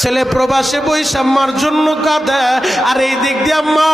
ছেলে প্রবাসে বৈশাম্মার জন্য কাঁদে, আর এই দিক দিয়ে মা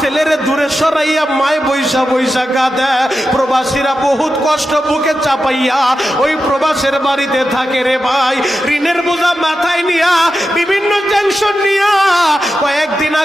ছেলের দূরে সরাইয়া মায় বৈশা বৈশা কাঁদে। প্রবাসীরা বহুত কষ্ট বুকে চাপাইয়া ওই প্রবাসের বাড়িতে থাকে রে ভাই। ঋণের বোঝা মাথায় নিয়া বিভিন্ন টেনশন নিয়া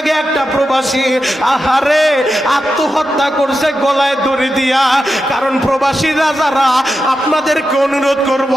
আগে একটা প্রবাসী, আহারে, আত্মহত্যা করছে, গলায় দড়ি দিয়া। কারণ প্রবাসী রাজারা আপনাদেরকে অনুরোধ করব,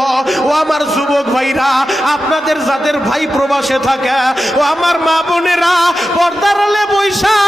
ও আমার যুবক ভাইরা, আপনাদের যাদের ভাই প্রবাসে থাকে, ও আমার মা বোনেরা, পর্দার আলে বৈশা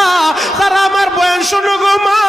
তারা আমার বয়ান শোনো গো মা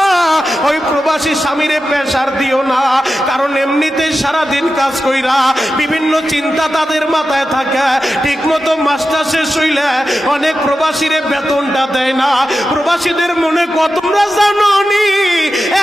ওই প্রবাসী স্বামীরে প্রেশার দিও না। কারণ এমনিতেই সারাদিন কাজ কইরা বিভিন্ন চিন্তা তাদের মাথায় থাকে। ঠিকমতো মাস্টার শেষ হইলে অনেক প্রবাসীরে বেতনটা দেয় না। প্রবাসীদের মনে কত জানো নি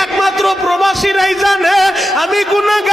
একমাত্র প্রবাসীরাই জানে, আমি গুনাগার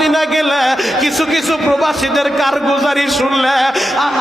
মদিনা গেলে কিছু কিছু প্রবাসীদের কারগুজারি শুনলে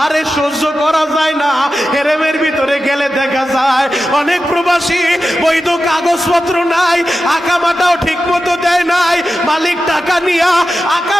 আরে সহ্য করা যায় না, হেরেমের ভিতরে গেলে দেখা যায়, অনেক প্রবাসী বৈধ কাগজপত্র নাই, আঁকা মাটাও ঠিক মতো দেয় নাই, মালিক টাকা নিয়ে আকামা